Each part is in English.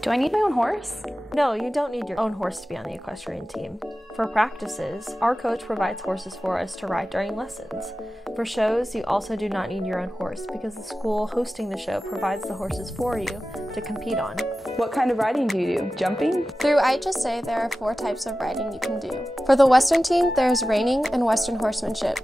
Do I need my own horse? No, you don't need your own horse to be on the equestrian team. For practices, our coach provides horses for us to ride during lessons. For shows, you also do not need your own horse because the school hosting the show provides the horses for you to compete on. What kind of riding do you do? Jumping? Through IHSA, there are four types of riding you can do. For the Western team, there is reining and Western horsemanship.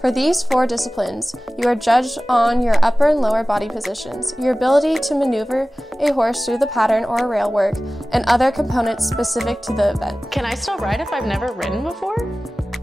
For these four disciplines, you are judged on your upper and lower body positions, your ability to maneuver a horse through the pattern or rail work, and other components specific to the event. Can I still ride if I've never ridden before?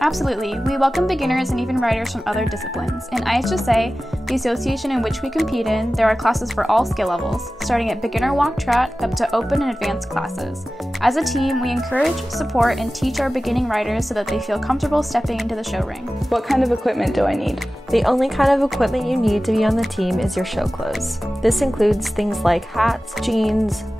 Absolutely. We welcome beginners and even riders from other disciplines. In IHSA, the association in which we compete in, there are classes for all skill levels, starting at beginner walk trot up to open and advanced classes. As a team, we encourage, support, and teach our beginning riders so that they feel comfortable stepping into the show ring. What kind of equipment do I need? The only kind of equipment you need to be on the team is your show clothes. This includes things like hats, jeans,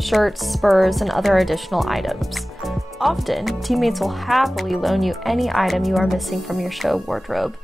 shirts, spurs, and other additional items. Often, teammates will happily loan you any item you are missing from your show wardrobe.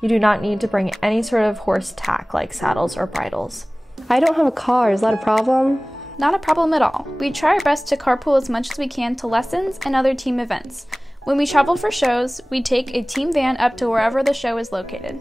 You do not need to bring any sort of horse tack like saddles or bridles. I don't have a car, is that a problem? Not a problem at all. We try our best to carpool as much as we can to lessons and other team events. When we travel for shows, we take a team van up to wherever the show is located.